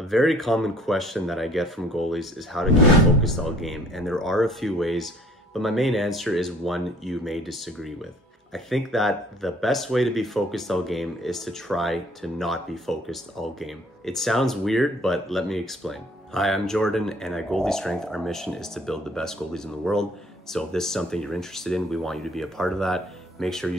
A very common question that I get from goalies is how to keep focused all game, and there are a few ways, but my main answer is one you may disagree with. I think that the best way to be focused all game is to try to not be focused all game. It sounds weird, but let me explain. Hi, I'm Jordan, and at Goalie Strength, our mission is to build the best goalies in the world. So if this is something you're interested in, we want you to be a part of that. Make sure you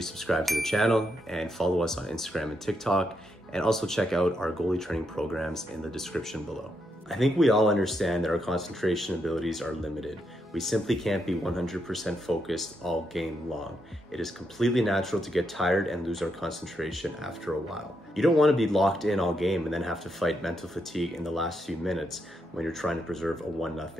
subscribe to the channel and follow us on Instagram and TikTok and also check out our goalie training programs in the description below. I think we all understand that our concentration abilities are limited. We simply can't be 100% focused all game long. It is completely natural to get tired and lose our concentration after a while. You don't want to be locked in all game and then have to fight mental fatigue in the last few minutes when you're trying to preserve a 1-0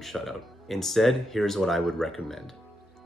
shutout. Instead, here's what I would recommend.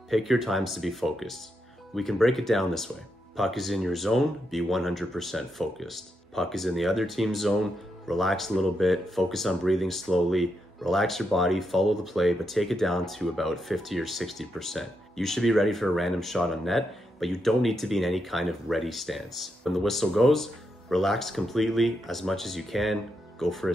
Pick your times to be focused. We can break it down this way. Puck is in your zone, be 100% focused. Puck is in the other team's zone, relax a little bit, focus on breathing slowly, relax your body, follow the play, but take it down to about 50 or 60%. You should be ready for a random shot on net, but you don't need to be in any kind of ready stance. When the whistle goes, relax completely as much as you can, go for a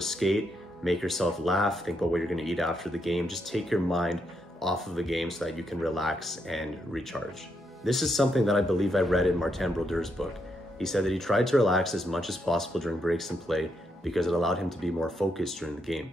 skate, make yourself laugh, think about what you're gonna eat after the game, just take your mind off of the game so that you can relax and recharge. This is something that I believe I read in Martin Brodeur's book. He said that he tried to relax as much as possible during breaks and play because it allowed him to be more focused during the game.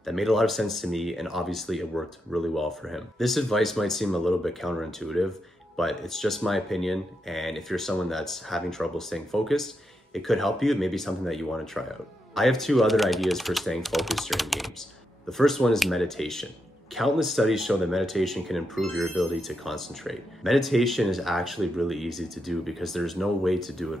That made a lot of sense to me, and obviously it worked really well for him. This advice might seem a little bit counterintuitive, but it's just my opinion. And if you're someone that's having trouble staying focused, it could help you. It may be something that you want to try out. I have two other ideas for staying focused during games. The first one is meditation. Countless studies show that meditation can improve your ability to concentrate. Meditation is actually really easy to do because there's no way to do it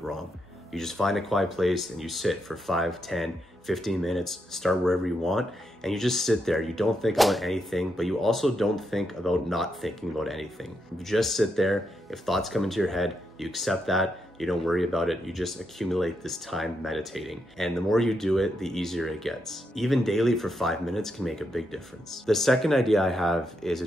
wrong. You just find a quiet place and you sit for 5, 10, 15 minutes, start wherever you want, and you just sit there. You don't think about anything, but you also don't think about not thinking about anything. You just sit there. If thoughts come into your head, you accept that. You don't worry about it. You just accumulate this time meditating. And the more you do it, the easier it gets. Even daily for five minutes can make a big difference. The second idea I have is a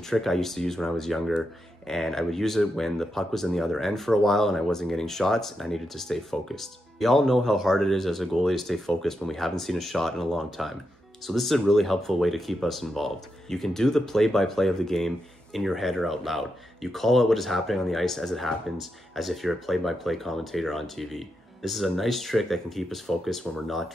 trick I used to use when I was younger and I would use it when the puck was in the other end for a while and I wasn't getting shots and I needed to stay focused. We all know how hard it is as a goalie to stay focused when we haven't seen a shot in a long time. So this is a really helpful way to keep us involved. You can do the play-by-play -play of the game in your head or out loud. You call out what is happening on the ice as it happens, as if you're a play-by-play commentator on TV. This is a nice trick that can keep us focused when we're not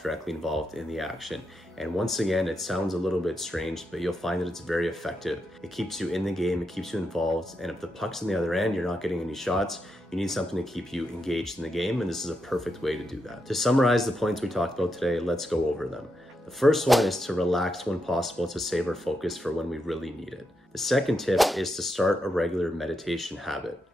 directly involved in the action. And once again, it sounds a little bit strange, but you'll find that it's very effective. It keeps you in the game, it keeps you involved, and if the puck's on the other end, you're not getting any shots, you need something to keep you engaged in the game, and this is a perfect way to do that. To summarize the points we talked about today, let's go over them. The first one is to relax when possible to save our focus for when we really need it. The second tip is to start a regular meditation habit.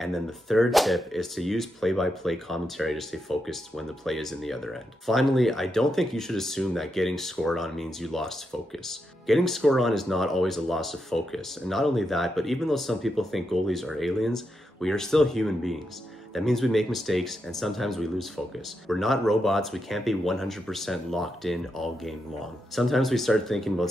And then the third tip is to use play-by-play -play commentary to stay focused when the play is in the other end. Finally, I don't think you should assume that getting scored on means you lost focus. Getting scored on is not always a loss of focus. And not only that, but even though some people think goalies are aliens, we are still human beings. That means we make mistakes and sometimes we lose focus. We're not robots, we can't be 100% locked in all game long. Sometimes we start thinking about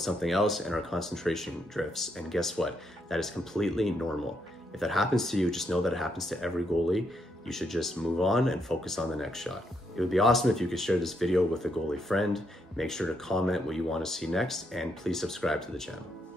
something else and our concentration drifts. And guess what? That is completely normal. If that happens to you, just know that it happens to every goalie. You should just move on and focus on the next shot. It would be awesome if you could share this video with a goalie friend. Make sure to comment what you want to see next and please subscribe to the channel.